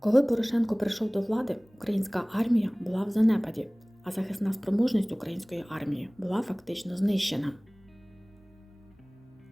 Коли Порошенко прийшов до влади, українська армія була в занепаді, а захисна спроможність української армії була фактично знищена.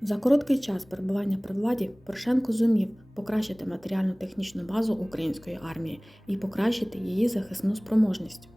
За короткий час перебування при владі Порошенко зумів покращити матеріально-технічну базу української армії і покращити її захисну спроможність.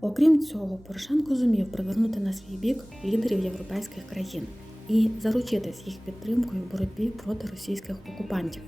Окрім цього, Порошенко зумів привернути на свій бік лідерів європейських країн і заручитись їх підтримкою в боротьбі проти російських окупантів.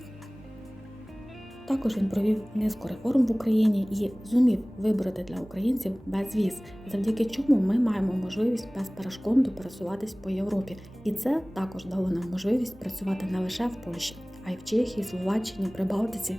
Також він провів низку реформ в Україні і зумів вибороти для українців безвіз, завдяки чому ми маємо можливість безперешкодно пересуватись по Європі. І це також дало нам можливість працювати не лише в Польщі, а й в Чехії, Словаччині, Прибалтиці.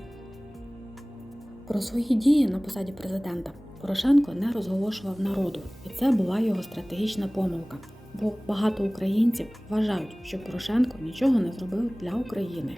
Про свої дії на посаді президента Порошенко не розголошував народу, і це була його стратегічна помилка. Бо багато українців вважають, що Порошенко нічого не зробив для України.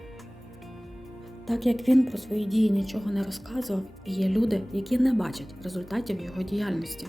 Так як він про свої дії нічого не розказував, і є люди, які не бачать результатів його діяльності.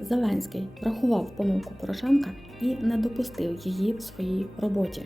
Зеленський врахував помилку Порошенка і не допустив її в своїй роботі.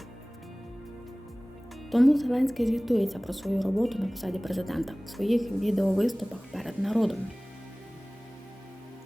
Тому Зеленський звітується про свою роботу на посаді президента в своїх відеовиступах перед народом.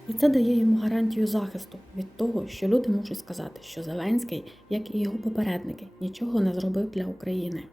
І це дає йому гарантію захисту від того, що люди можуть сказати, що Зеленський, як і його попередники, нічого не зробив для України.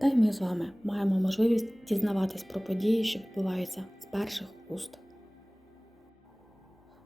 Та й ми з вами маємо можливість дізнаватись про події, що відбуваються з перших уст.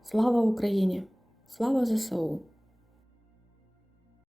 Слава Україні! Слава ЗСУ!